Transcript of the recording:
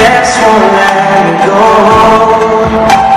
just won't let me go.